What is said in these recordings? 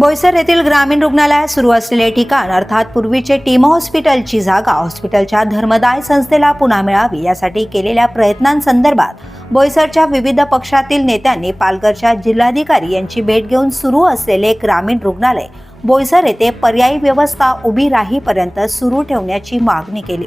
बोईसर येथील ग्रामीण रुग्णालयात सुरू असलेले ठिकाण अर्थात पूर्वीचे टीम हॉस्पिटलची जागा हॉस्पिटलच्या धर्मदाय संस्थेला पुन्हा मिळावी यासाठी केलेल्या प्रयत्नांसंदर्भात बोईसरच्या विविध पक्षातील नेत्यांनी पालघरच्या जिल्हाधिकारी यांची भेट घेऊन सुरू असलेले ग्रामीण रुग्णालय बोईसर येथे पर्यायी व्यवस्था उभी राहीपर्यंत सुरू ठेवण्याची मागणी केली.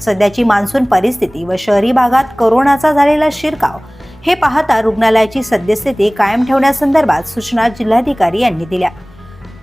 सध्याची मान्सून परिस्थिती व शहरी भागात करोनाचा झालेला शिरकाव हे पाहता रुग्णालयाची सद्यस्थिती कायम ठेवण्यासंदर्भात सूचना जिल्हाधिकारी यांनी दिल्या.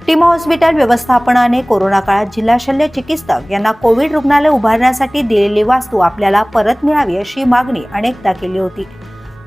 टीम हॉस्पिटल व्यवस्थापनाने कोरोना काळात जिल्हा शल्य चिकित्सक यांना कोविड रुग्णालय उभारण्यासाठी दिलेली वास्तू आपल्याला परत मिळावी अशी मागणी अनेकदा केली होती.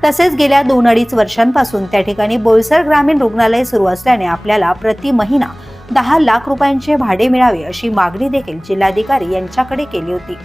तसेच गेल्या दोन अडीच वर्षांपासून त्या ठिकाणी बोईसर ग्रामीण रुग्णालय सुरू असल्याने आपल्याला प्रति महिना दहा लाख रुपयांचे भाडे मिळावे अशी मागणी देखील जिल्हाधिकारी यांच्याकडे केली होती.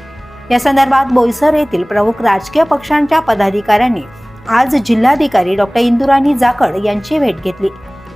या संदर्भात बोईसर येथील प्रमुख राजकीय पक्षांच्या पदाधिकाऱ्यांनी आज जिल्हाधिकारी डॉक्टर इंदुराणी जाकड यांची भेट घेतली.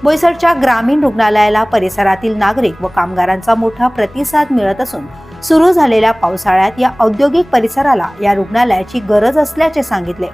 बोईसरच्या ग्रामीण रुग्णालयाला परिसरातील नागरिक व कामगारांचा मोठा प्रतिसाद मिळत असून सुरू झालेल्या पावसाळ्यात या औद्योगिक परिसराला या रुग्णालयाची गरज असल्याचे सांगितले.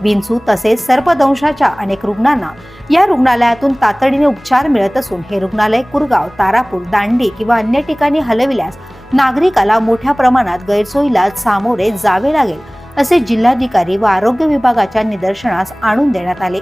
विंचू तसेच सर्पदंशाच्या अनेक रुग्णांना या रुग्णालयातून तातडीने उपचार मिळत असून हे रुग्णालय कुरगाव तारापूर दांडी किंवा अन्य ठिकाणी हलविल्यास नागरिकाला मोठ्या प्रमाणात गैरसोयीला सामोरे जावे लागेल. असे जिल्हाधिकारी व आरोग्य विभागाच्या निदर्शनास आणून देण्यात आले.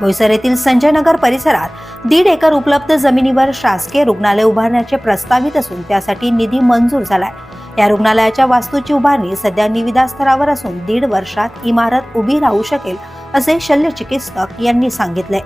बोईसर येथील संजयनगर परिसरात दीड एकर उपलब्ध जमिनीवर शासकीय रुग्णालय उभारण्याचे प्रस्तावित असून त्यासाठी निधी मंजूर झालाय. या रुग्णालयाच्या वास्तूची उभारणी सध्या निविदा स्तरावर असून दीड वर्षात इमारत उभी राहू शकेल असे शल्यचिकित्सक यांनी सांगितले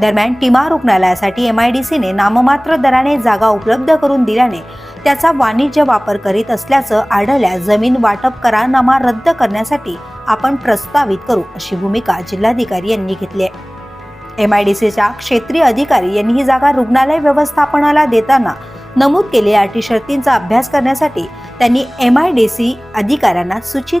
दरम्यान टिमा रुग्णालयासाठी एम आय डी सीने नाममात्र दराने जागा उपलब्ध करून दिल्याने त्याचा वाणिज्य वापर करीत असल्याचं आढळल्यास जमीन वाटप करारनामा रद्द करण्यासाठी आपण प्रस्तावित करू अशी भूमिका जिल्हाधिकारी यांनी घेतली आहे. एम आय डी सीच्या क्षेत्रीय अधिकारी यांनी ही जागा रुग्णालय व्यवस्थापनाला देताना नमूद केलेल्या अटी शर्तींचा अभ्यास करण्यासाठी त्यांनी एम आय डी सी अधिकाऱ्यांना सूचित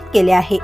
केले आहे.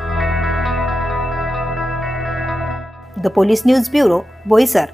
The police news bureau Boisar.